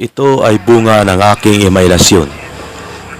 Ito ay bunga ng aking imahinasyon.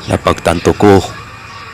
Napagtanto ko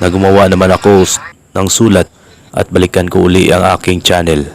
na gumawa naman ako ng sulat at balikan ko uli ang aking channel.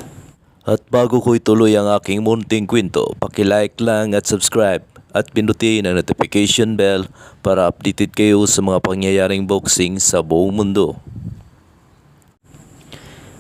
At bago ko ituloy ang aking munting kwento, pakilike lang at subscribe at pindutin ang notification bell para updated kayo sa mga pangyayaring boxing sa buong mundo.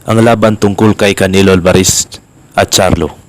Ang laban tungkol kay Canelo Alvarez at Charlo.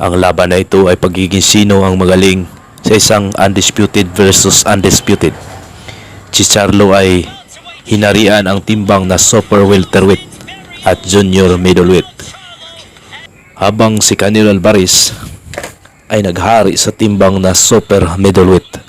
Ang laban na ito ay pagiging sino ang magaling sa isang undisputed versus undisputed. Si Charlo ay hinarian ang timbang na super welterweight at junior middleweight. Habang si Canelo Alvarez ay naghari sa timbang na super middleweight.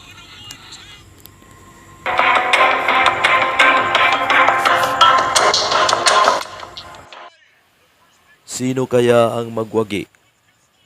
Sino kaya ang magwagi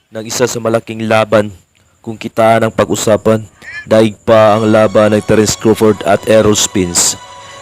ng isa sa malaking laban kung kita ng pag-usapan. Daig pa ang laban ng Terence Crawford at Errol Spence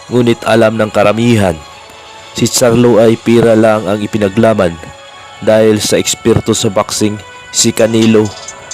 ngunit alam ng karamihan si Charlo ay pira lang ang ipinaglaman dahil sa eksperto sa boxing si Canelo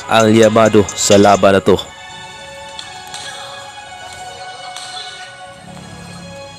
ang liyamado sa laban na to.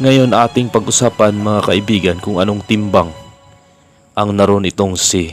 Ngayon ating pag-usapan mga kaibigan kung anong timbang ang naroon itong si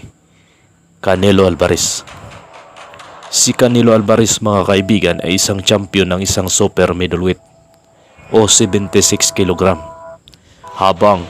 Canelo Alvarez. Si Canelo Alvarez mga kaibigan ay isang champion ng isang super middleweight o 76 kg. Habang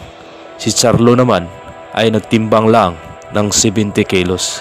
si Charlo naman ay nagtimbang lang ng 70 kilos.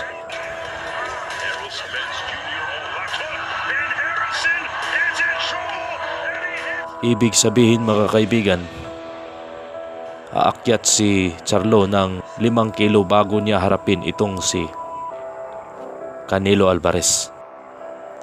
Ibig sabihin mga kaibigan, aakyat si Charlo ng 5 kilo bago niya harapin itong si Canelo Alvarez.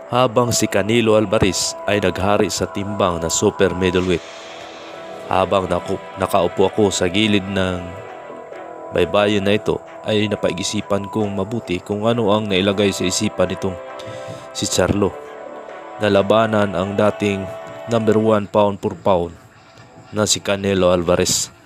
Habang si Canelo Alvarez ay naghari sa timbang na super middleweight. Habang naku, nakaupo ako sa gilid ng baybayin na ito ay napaisipan kong mabuti kung ano ang nailagay sa isipan nitong si Charlo. Nalabanan ang dating number 1 pound per pound na si Canelo Alvarez.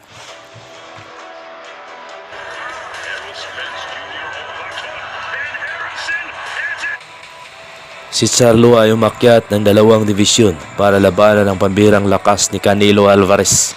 Si Charlo ay umakyat ng dalawang divisyon para labanan ang pambirang lakas ni Canelo Alvarez.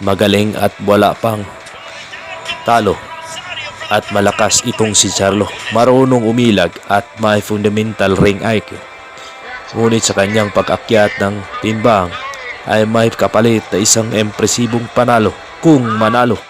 Magaling at wala pang talo. At malakas itong si Charlo. Marunong umilag at may fundamental ring IQ. Ngunit sa kanyang pag-akyat ng timbang ay may kapalit na isang empresibong panalo kung manalo.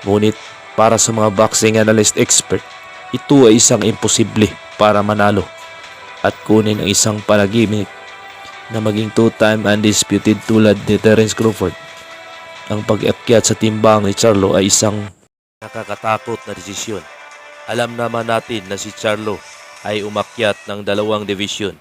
Ngunit para sa mga boxing analyst expert, ito ay isang imposible para manalo at kunin ang isang panaginip na maging two-time undisputed tulad ni Terence Crawford. Ang pag-akyat sa timbang ni Charlo ay isang nakakatakot na desisyon. Alam naman natin na si Charlo ay umakyat ng dalawang divisyon.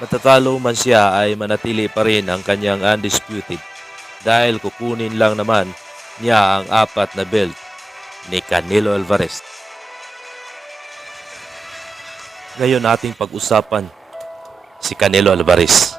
Matatalo man siya ay manatili pa rin ang kanyang undisputed dahil kukunin lang naman niya ang apat na belt ni Canelo Alvarez. Ngayon ating pag-usapan si Canelo Alvarez.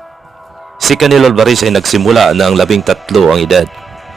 Si Canelo Alvarez ay nagsimula ng labing tatlo ang edad.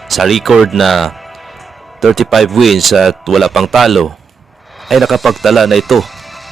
Sa record na 35 wins at wala pang talo, ay nakapagtala na ito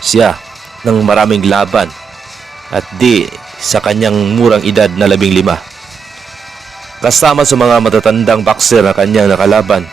siya ng maraming laban at di sa kanyang murang edad na labing lima. Kasama sa mga matatandang boxer na kanyang nakalaban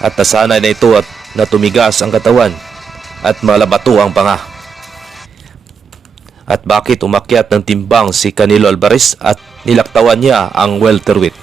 at nasanay na ito at natumigas ang katawan at malabato ang panga. At bakit umakyat ng timbang si Canelo Alvarez at nilaktawan niya ang welterweight?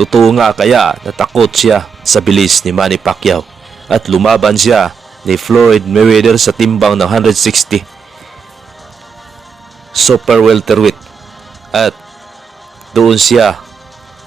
Totoo nga kaya natakot siya sa bilis ni Manny Pacquiao at lumaban siya ni Floyd Mayweather sa timbang ng 160 super welterweight at doon siya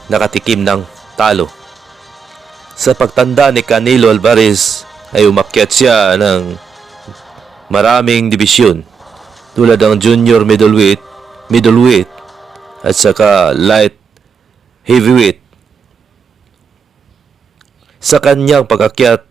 nakatikim ng talo. Sa pagtanda ni Canelo Alvarez ay umakyat siya ng maraming dibisyon tulad ng junior middleweight, middleweight at saka light heavyweight. Sa kanyang pagakyat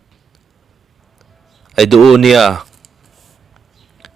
ay doon niya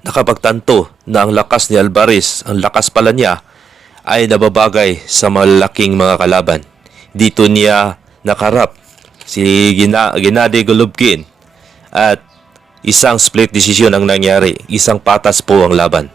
nakapagtanto na ang lakas ni Alvarez, ang lakas pala niya ay nababagay sa malalaking mga kalaban. Dito niya nakarap si Gina, Gennady Golovkin at isang split decision ang nangyari. Isang patas po ang laban.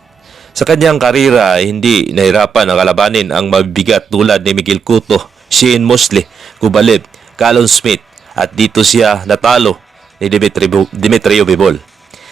Sa kanyang karira hindi nahirapan na kalabanin ang mabibigat tulad ni Miguel Cotto, Shane Mosley, Kubalib, Callum Smith at dito siya natalo ni Dimitrio Bibol.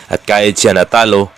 At kahit siya natalo,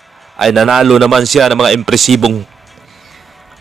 ay nanalo naman siya ng mga impresibong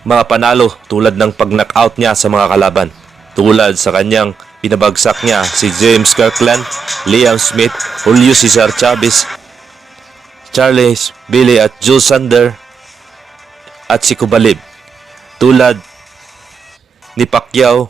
mga panalo tulad ng pag-knockout niya sa mga kalaban. Tulad sa kanyang pinabagsak niya si James Kirkland, Liam Smith, Julio Cesar Chavez, Charles Billy at Jules Sander at si Kubalib. Tulad ni Pacquiao,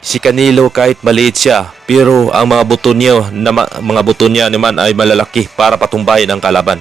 si Canelo kahit maliit siya, pero ang mga buto niya, na, mga buto niya naman ay malalaki para patumbahin ang kalaban.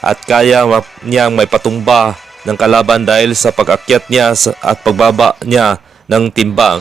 At kaya niyang may patumba ng kalaban dahil sa pag-akyat niya at pagbaba niya ng timbang.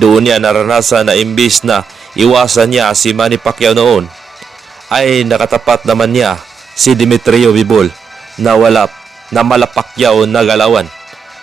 Doon niya naranasan na imbis na iwasan niya si Manny Pacquiao noon, ay nakatapat naman niya si Demetrio Bibol na wala na malapakyaw na galawan.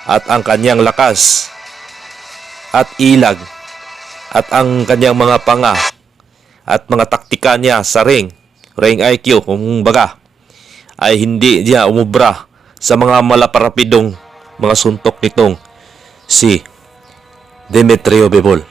At ang kanyang lakas at ilag at ang kanyang mga panga at mga taktika niya sa ring, ring IQ kung baga, ay hindi niya umubra sa mga malaparapidong mga suntok nitong si Demetrio Bibol.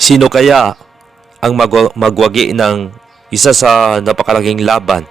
Sino kaya ang magwa- magwagi ng isa sa napakalaking laban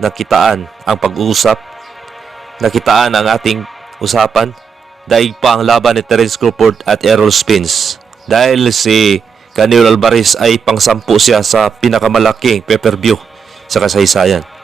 nakitaan ang pag-uusap nakitaan ang ating usapan? Daig pa ang laban ni Terence Crawford at Errol Spence. Dahil si Canelo Alvarez ay pangsampu siya sa pinakamalaking pay-per-view sa kasaysayan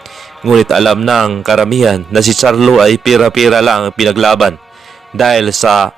ngunit alam ng karamihan na si Charlo ay pira-pira lang ang pinaglaban. Dahil sa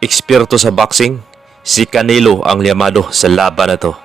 eksperto sa boxing si Canelo ang liyamado sa laban na to